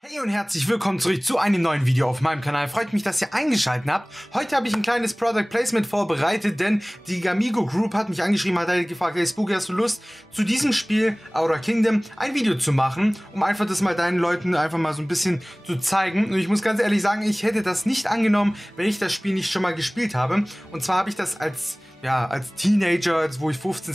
Hey und herzlich willkommen zurück zu einem neuen Video auf meinem Kanal. Freut mich, dass ihr eingeschaltet habt. Heute habe ich ein kleines Product Placement vorbereitet, denn die Gamigo Group hat mich angeschrieben, hat halt gefragt, hey Spooky, hast du Lust, zu diesem Spiel Outer Kingdom ein Video zu machen, um einfach das mal deinen Leuten einfach mal so ein bisschen zu zeigen. Und ich muss ganz ehrlich sagen, ich hätte das nicht angenommen, wenn ich das Spiel nicht schon mal gespielt habe. Und zwar habe ich das als ja, als Teenager, wo ich 15,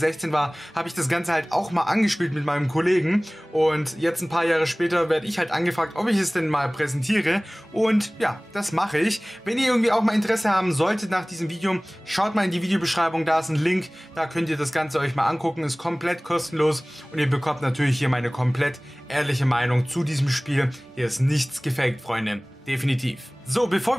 16 war, habe ich das Ganze halt auch mal angespielt mit meinem Kollegen. Und jetzt ein paar Jahre später werde ich halt angefragt, ob ich es denn mal präsentiere. Und ja, das mache ich. Wenn ihr irgendwie auch mal Interesse haben solltet nach diesem Video, schaut mal in die Videobeschreibung, da ist ein Link. Da könnt ihr das Ganze euch mal angucken, ist komplett kostenlos. Und ihr bekommt natürlich hier meine komplett ehrliche Meinung zu diesem Spiel. Hier ist nichts gefaked, Freunde. Definitiv. So, bevor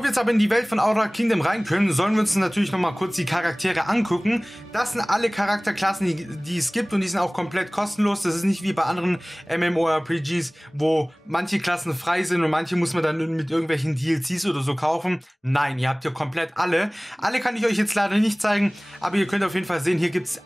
wir jetzt aber in die Welt von Outer Kingdom rein können, sollen wir uns natürlich nochmal kurz die Charaktere angucken. Das sind alle Charakterklassen, die, die, es gibt und die sind auch komplett kostenlos. Das ist nicht wie bei anderen MMORPGs, wo manche Klassen frei sind und manche muss man dann mit irgendwelchen DLCs oder so kaufen. Nein, ihr habt hier komplett alle. Alle kann ich euch jetzt leider nicht zeigen, aber ihr könnt auf jeden Fall sehen, hier gibt es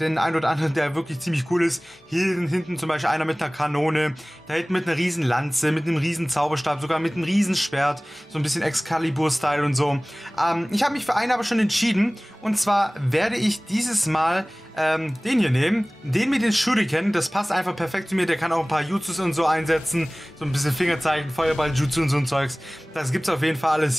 den einen oder anderen, der wirklich ziemlich cool ist. Hier hinten zum Beispiel einer mit einer Kanone, da hinten mit einer riesen Lanze, mit einem riesen Zauberstab, sogar mit einem riesen Schwert hat. So ein bisschen Excalibur-Style und so. Ähm, ich habe mich für einen aber schon entschieden. Und zwar werde ich dieses Mal ähm, den hier nehmen. Den mit den Shuriken. Das passt einfach perfekt zu mir. Der kann auch ein paar Jutsus und so einsetzen. So ein bisschen Fingerzeichen, Feuerball, Jutsu und so ein Zeugs. Das gibt es auf jeden Fall alles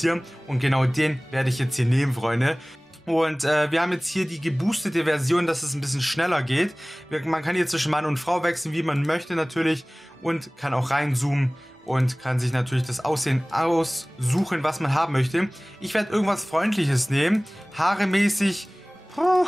hier. Und genau den werde ich jetzt hier nehmen, Freunde. Und äh, wir haben jetzt hier die geboostete Version, dass es ein bisschen schneller geht. Man kann hier zwischen Mann und Frau wechseln, wie man möchte natürlich. Und kann auch reinzoomen und kann sich natürlich das Aussehen aussuchen, was man haben möchte. Ich werde irgendwas Freundliches nehmen. Haare mäßig, puh,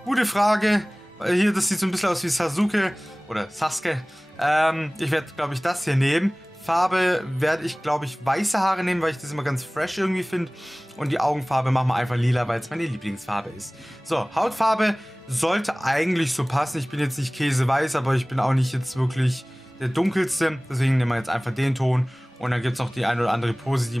gute Frage. Hier, das sieht so ein bisschen aus wie Sasuke oder Sasuke. Ähm, ich werde, glaube ich, das hier nehmen. Farbe werde ich, glaube ich, weiße Haare nehmen, weil ich das immer ganz fresh irgendwie finde. Und die Augenfarbe machen wir einfach lila, weil es meine Lieblingsfarbe ist. So, Hautfarbe sollte eigentlich so passen. Ich bin jetzt nicht käseweiß, aber ich bin auch nicht jetzt wirklich der dunkelste. Deswegen nehmen wir jetzt einfach den Ton. Und dann gibt es noch die eine oder andere Pose, die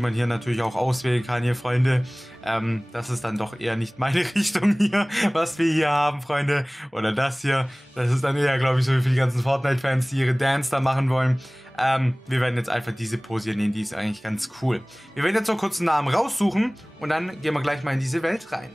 man hier natürlich auch auswählen kann, hier, Freunde. Ähm, das ist dann doch eher nicht meine Richtung hier, was wir hier haben, Freunde. Oder das hier. Das ist dann eher, glaube ich, so für die ganzen Fortnite-Fans, die ihre Dance da machen wollen. Ähm, wir werden jetzt einfach diese Pose hier nehmen, die ist eigentlich ganz cool. Wir werden jetzt noch kurz einen Namen raussuchen und dann gehen wir gleich mal in diese Welt rein.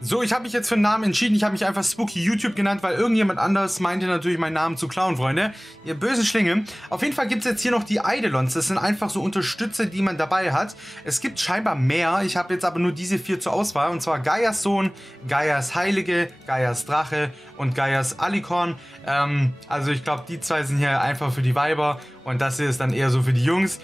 So, ich habe mich jetzt für einen Namen entschieden. Ich habe mich einfach Spooky YouTube genannt, weil irgendjemand anders meinte natürlich, meinen Namen zu klauen, Freunde. Ihr bösen Schlinge. Auf jeden Fall gibt es jetzt hier noch die Eidolons. Das sind einfach so Unterstützer, die man dabei hat. Es gibt scheinbar mehr. Ich habe jetzt aber nur diese vier zur Auswahl. Und zwar Gaias Sohn, Gaias Heilige, Gaias Drache und Gaias Alicorn. Ähm, also ich glaube, die zwei sind hier einfach für die Weiber. Und das hier ist dann eher so für die Jungs.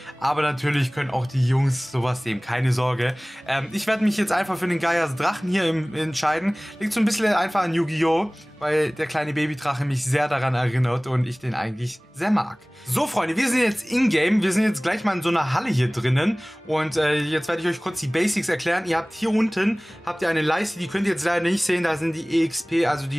Aber natürlich können auch die Jungs sowas nehmen. Keine Sorge. Ähm, ich werde mich jetzt einfach für den Gaias Drachen hier im, entscheiden. Liegt so ein bisschen einfach an Yu-Gi-Oh! Weil der kleine Babydrache mich sehr daran erinnert und ich den eigentlich sehr mag. So Freunde, wir sind jetzt in-game, wir sind jetzt gleich mal in so einer Halle hier drinnen und äh, jetzt werde ich euch kurz die Basics erklären. Ihr habt hier unten, habt ihr eine Leiste, die könnt ihr jetzt leider nicht sehen, da sind die EXP, also die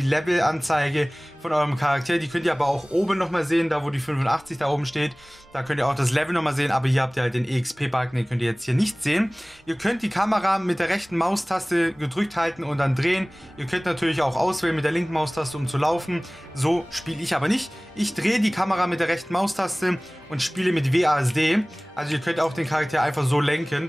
Level-Anzeige von eurem Charakter. Die könnt ihr aber auch oben nochmal sehen, da wo die 85 da oben steht. Da könnt ihr auch das Level nochmal sehen, aber hier habt ihr halt den EXP-Balken, den könnt ihr jetzt hier nicht sehen. Ihr könnt die Kamera mit der rechten Maustaste gedrückt halten und dann drehen. Ihr könnt natürlich auch auswählen mit der linken Maustaste, um zu laufen. So spiele ich aber nicht. Ich drehe die Kamera mit der rechten Maustaste und spiele mit WASD. Also ihr könnt auch den Charakter einfach so lenken,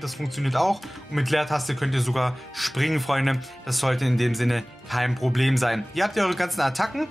das funktioniert auch. Und mit Leertaste könnt ihr sogar springen, Freunde. Das sollte in dem Sinne kein Problem sein. Hier habt ihr eure ganzen Attacken.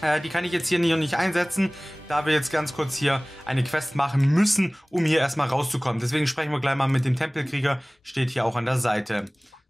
Äh, die kann ich jetzt hier nicht, nicht einsetzen, da wir jetzt ganz kurz hier eine Quest machen müssen, um hier erstmal rauszukommen. Deswegen sprechen wir gleich mal mit dem Tempelkrieger, steht hier auch an der Seite.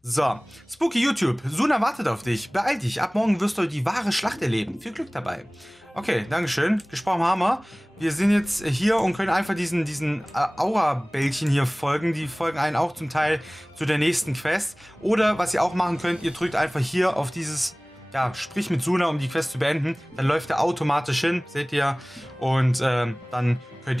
So, Spooky YouTube, Suna wartet auf dich. Beeil dich, ab morgen wirst du die wahre Schlacht erleben. Viel Glück dabei. Okay, Dankeschön. Gesprochen haben wir. Wir sind jetzt hier und können einfach diesen, diesen äh, Aura-Bällchen hier folgen. Die folgen einen auch zum Teil zu der nächsten Quest. Oder was ihr auch machen könnt, ihr drückt einfach hier auf dieses ja, sprich mit Suna, um die Quest zu beenden. Dann läuft er automatisch hin, seht ihr. Und äh, dann könnt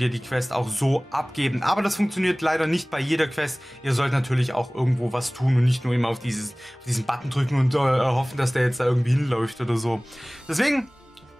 ihr die Quest auch so abgeben. Aber das funktioniert leider nicht bei jeder Quest. Ihr sollt natürlich auch irgendwo was tun und nicht nur immer auf, dieses, auf diesen Button drücken und äh, hoffen, dass der jetzt da irgendwie hinläuft oder so. Deswegen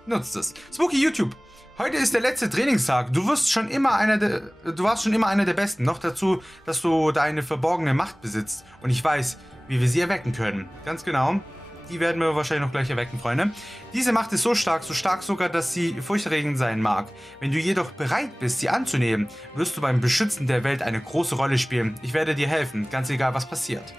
nutzt es. Spooky YouTube. Heute ist der letzte Trainingstag. Du wirst schon immer einer der, du warst schon immer einer der Besten. Noch dazu, dass du deine verborgene Macht besitzt. Und ich weiß, wie wir sie erwecken können. Ganz genau. Die werden wir wahrscheinlich noch gleich erwecken, Freunde. Diese Macht ist so stark, so stark sogar, dass sie furchterregend sein mag. Wenn du jedoch bereit bist, sie anzunehmen, wirst du beim Beschützen der Welt eine große Rolle spielen. Ich werde dir helfen, ganz egal was passiert.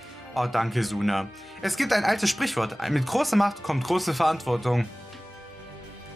Oh, danke, Suna. Es gibt ein altes Sprichwort. Mit großer Macht kommt große Verantwortung.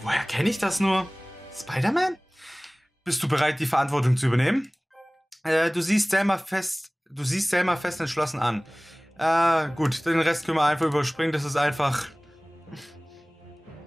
Woher kenne ich das nur? Spider-Man? Bist du bereit, die Verantwortung zu übernehmen? Äh, du siehst Selma fest, du siehst Selma fest entschlossen an. Äh, gut, den Rest können wir einfach überspringen. Das ist einfach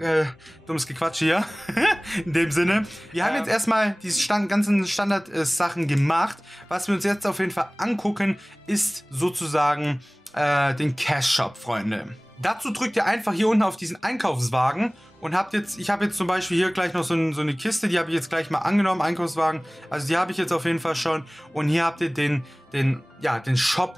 äh, dummes Gequatsch hier. In dem Sinne. Wir haben jetzt erstmal diese Stand ganzen Standard-Sachen gemacht. Was wir uns jetzt auf jeden Fall angucken, ist sozusagen äh, den Cash Shop, Freunde. Dazu drückt ihr einfach hier unten auf diesen Einkaufswagen und habt jetzt, ich habe jetzt zum Beispiel hier gleich noch so, ein, so eine Kiste, die habe ich jetzt gleich mal angenommen, Einkaufswagen. Also die habe ich jetzt auf jeden Fall schon. Und hier habt ihr den, den, ja, den Shop,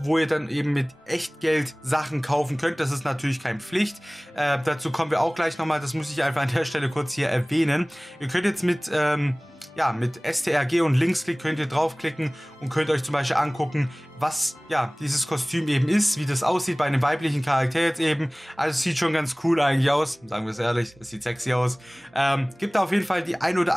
wo ihr dann eben mit Echtgeld Sachen kaufen könnt. Das ist natürlich keine Pflicht. Äh, dazu kommen wir auch gleich nochmal. Das muss ich einfach an der Stelle kurz hier erwähnen. Ihr könnt jetzt mit, ähm, ja, mit STRG und Linksklick könnt ihr draufklicken und könnt euch zum Beispiel angucken, was ja dieses Kostüm eben ist, wie das aussieht bei einem weiblichen Charakter jetzt eben. Also es sieht schon ganz cool eigentlich aus, sagen wir es ehrlich, es sieht sexy aus. Ähm, gibt da auf jeden Fall die ein oder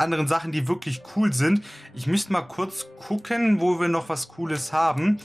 anderen Sachen, die wirklich cool sind. Ich müsste mal kurz gucken, wo wir noch was Cooles haben.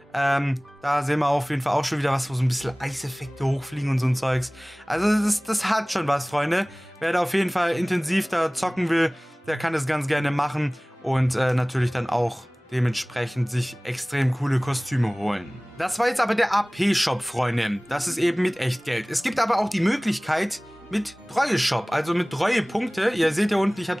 Ähm, da sehen wir auf jeden Fall auch schon wieder was, wo so ein bisschen Eiseffekte hochfliegen und so ein Zeugs. Also das, das hat schon was, Freunde. Wer da auf jeden Fall intensiv da zocken will, der kann das ganz gerne machen und äh, natürlich dann auch dementsprechend sich extrem coole Kostüme holen. Das war jetzt aber der AP-Shop, Freunde. Das ist eben mit Echtgeld. Es gibt aber auch die Möglichkeit mit Treue-Shop, also mit Treuepunkte. Ihr seht ja unten, ich habe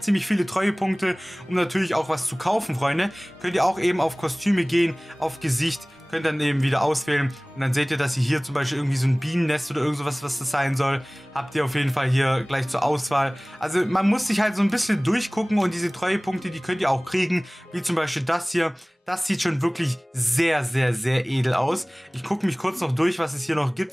ziemlich viele Treuepunkte, um natürlich auch was zu kaufen, Freunde. Könnt ihr auch eben auf Kostüme gehen, auf Gesicht, könnt dann eben wieder auswählen und dann seht ihr, dass ihr hier zum Beispiel irgendwie so ein Bienennest oder irgendwas, was das sein soll, habt ihr auf jeden Fall hier gleich zur Auswahl. Also man muss sich halt so ein bisschen durchgucken und diese Treuepunkte, die könnt ihr auch kriegen, wie zum Beispiel das hier. Das sieht schon wirklich sehr, sehr, sehr edel aus. Ich gucke mich kurz noch durch, was es hier noch gibt,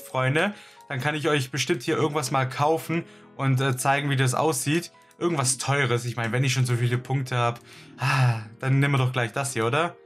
Freunde. Dann kann ich euch bestimmt hier irgendwas mal kaufen und äh, zeigen, wie das aussieht. Irgendwas Teures. Ich meine, wenn ich schon so viele Punkte habe, ah, dann nehmen wir doch gleich das hier, oder?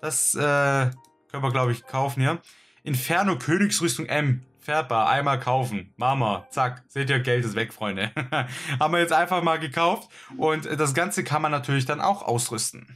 Das äh, können wir, glaube ich, kaufen hier. Inferno Königsrüstung M. Fährbar. Einmal kaufen. Mama. Zack. Seht ihr, Geld ist weg, Freunde. Haben wir jetzt einfach mal gekauft. Und das Ganze kann man natürlich dann auch ausrüsten.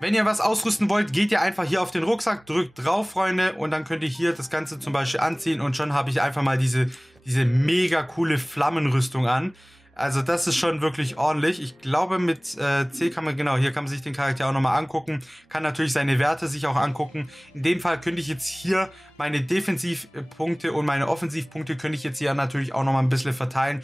Wenn ihr was ausrüsten wollt, geht ihr einfach hier auf den Rucksack, drückt drauf, Freunde, und dann könnt ihr hier das Ganze zum Beispiel anziehen und schon habe ich einfach mal diese, diese mega coole Flammenrüstung an. Also das ist schon wirklich ordentlich. Ich glaube mit äh, C kann man, genau, hier kann man sich den Charakter auch nochmal angucken. Kann natürlich seine Werte sich auch angucken. In dem Fall könnte ich jetzt hier meine Defensivpunkte und meine Offensivpunkte könnte ich jetzt hier natürlich auch nochmal ein bisschen verteilen,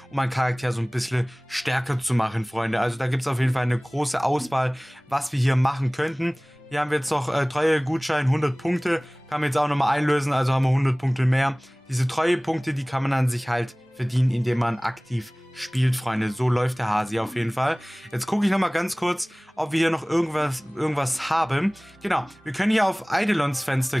um meinen Charakter so ein bisschen stärker zu machen, Freunde. Also da gibt es auf jeden Fall eine große Auswahl, was wir hier machen könnten. Hier haben wir jetzt noch äh, treue Gutschein, 100 Punkte. Kann man jetzt auch nochmal einlösen, also haben wir 100 Punkte mehr. Diese treue Punkte, die kann man dann sich halt verdienen, indem man aktiv spielt, Freunde. So läuft der Hasi auf jeden Fall. Jetzt gucke ich nochmal ganz kurz, ob wir hier noch irgendwas, irgendwas haben. Genau, wir können hier auf Eidolons Fenster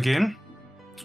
gehen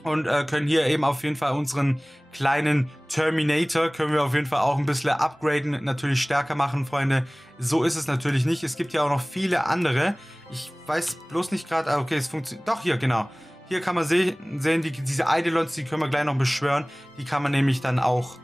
und äh, können hier eben auf jeden Fall unseren kleinen Terminator können wir auf jeden Fall auch ein bisschen upgraden, natürlich stärker machen, Freunde. So ist es natürlich nicht. Es gibt ja auch noch viele andere. Ich weiß bloß nicht gerade, ah, okay, es funktioniert. Doch, hier, genau. Hier kann man seh sehen, die, diese Eidolons, die können wir gleich noch beschwören. Die kann man nämlich dann auch,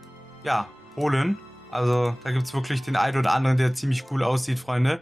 ja, holen. Also da gibt es wirklich den einen oder anderen, der ziemlich cool aussieht, Freunde.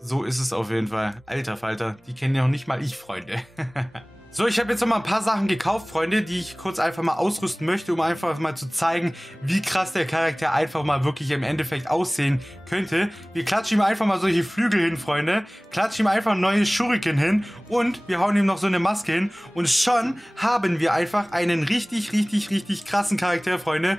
So ist es auf jeden Fall. Alter Falter, die kennen ja auch nicht mal ich, Freunde. So, ich habe jetzt noch mal ein paar Sachen gekauft, Freunde, die ich kurz einfach mal ausrüsten möchte, um einfach mal zu zeigen, wie krass der Charakter einfach mal wirklich im Endeffekt aussehen könnte. Wir klatschen ihm einfach mal solche Flügel hin, Freunde. Klatschen ihm einfach neue Schuriken hin und wir hauen ihm noch so eine Maske hin. Und schon haben wir einfach einen richtig, richtig, richtig krassen Charakter, Freunde.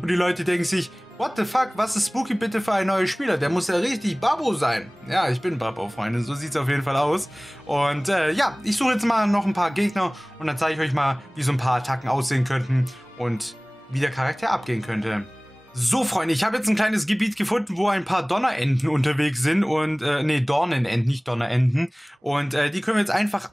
Und die Leute denken sich, What the fuck? Was ist Spooky bitte für ein neuer Spieler? Der muss ja richtig Babo sein. Ja, ich bin Babo, Freunde. So sieht es auf jeden Fall aus. Und äh, ja, ich suche jetzt mal noch ein paar Gegner und dann zeige ich euch mal, wie so ein paar Attacken aussehen könnten und wie der Charakter abgehen könnte. So, Freunde, ich habe jetzt ein kleines Gebiet gefunden, wo ein paar Donnerenten unterwegs sind und, äh, nee, Dornenenten, nicht Donnerenten. Und äh, die können wir jetzt einfach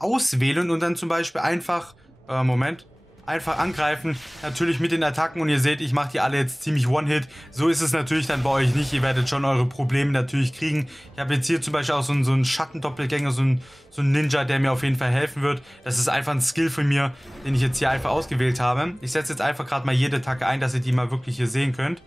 auswählen und dann zum Beispiel einfach, äh, Moment, einfach angreifen. Natürlich mit den Attacken und ihr seht, ich mache die alle jetzt ziemlich One-Hit. So ist es natürlich dann bei euch nicht. Ihr werdet schon eure Probleme natürlich kriegen. Ich habe jetzt hier zum Beispiel auch so einen, so einen Schattendoppelgänger, so einen, so einen Ninja, der mir auf jeden Fall helfen wird. Das ist einfach ein Skill von mir, den ich jetzt hier einfach ausgewählt habe. Ich setze jetzt einfach gerade mal jede Attacke ein, dass ihr die mal wirklich hier sehen könnt.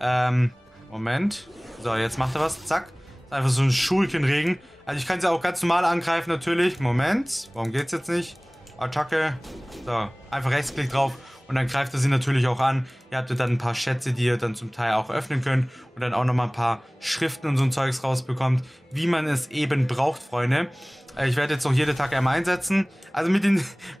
Ähm, Moment. So, jetzt macht er was. Zack. Einfach so ein Schulkenregen. Also ich kann sie auch ganz normal angreifen natürlich. Moment. Warum geht's jetzt nicht? Attacke. So, einfach Rechtsklick drauf und dann greift er sie natürlich auch an. Ihr habt dann ein paar Schätze, die ihr dann zum Teil auch öffnen könnt und dann auch nochmal ein paar Schriften und so ein Zeugs rausbekommt, wie man es eben braucht, Freunde. Äh, ich werde jetzt auch jede Tag einmal einsetzen. Also mit den,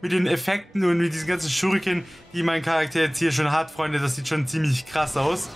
mit den Effekten und mit diesen ganzen Schurken, die mein Charakter jetzt hier schon hat, Freunde, das sieht schon ziemlich krass aus.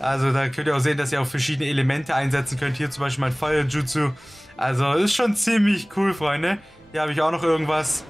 Also da könnt ihr auch sehen, dass ihr auch verschiedene Elemente einsetzen könnt. Hier zum Beispiel mein Feuerjutsu. Also ist schon ziemlich cool, Freunde. Hier habe ich auch noch irgendwas.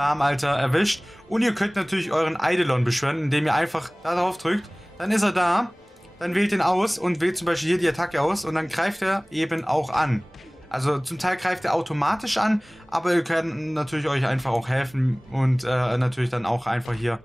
Alter, erwischt. Und ihr könnt natürlich euren Eidolon beschwören, indem ihr einfach da drauf drückt. Dann ist er da. Dann wählt ihn aus und wählt zum Beispiel hier die Attacke aus. Und dann greift er eben auch an. Also zum Teil greift er automatisch an, aber ihr könnt natürlich euch einfach auch helfen und äh, natürlich dann auch einfach hier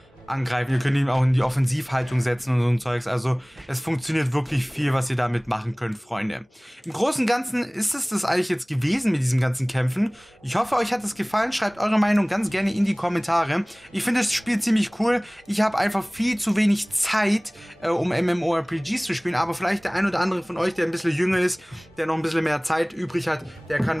angreifen. Ihr könnt ihn auch in die Offensivhaltung setzen und so ein Zeugs. Also es funktioniert wirklich viel, was ihr damit machen könnt, Freunde. Im Großen und Ganzen ist es das eigentlich jetzt gewesen mit diesen ganzen Kämpfen. Ich hoffe, euch hat es gefallen. Schreibt eure Meinung ganz gerne in die Kommentare. Ich finde das Spiel ziemlich cool. Ich habe einfach viel zu wenig Zeit, äh, um MMORPGs zu spielen. Aber vielleicht der ein oder andere von euch, der ein bisschen jünger ist, der noch ein bisschen mehr Zeit übrig hat, der kann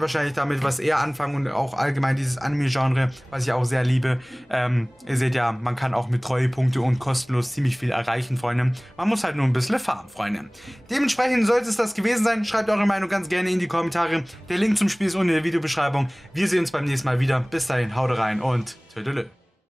wahrscheinlich damit was eher anfangen und auch allgemein dieses Anime-Genre, was ich auch sehr liebe. Ähm, ihr seht ja, man kann auch mit Treuepunkte und kostenlos ziemlich viel erreichen, Freunde. Man muss halt nur ein bisschen farmen, Freunde. Dementsprechend sollte es das gewesen sein. Schreibt eure Meinung ganz gerne in die Kommentare. Der Link zum Spiel ist unten in der Videobeschreibung. Wir sehen uns beim nächsten Mal wieder. Bis dahin, haut rein und tschüss.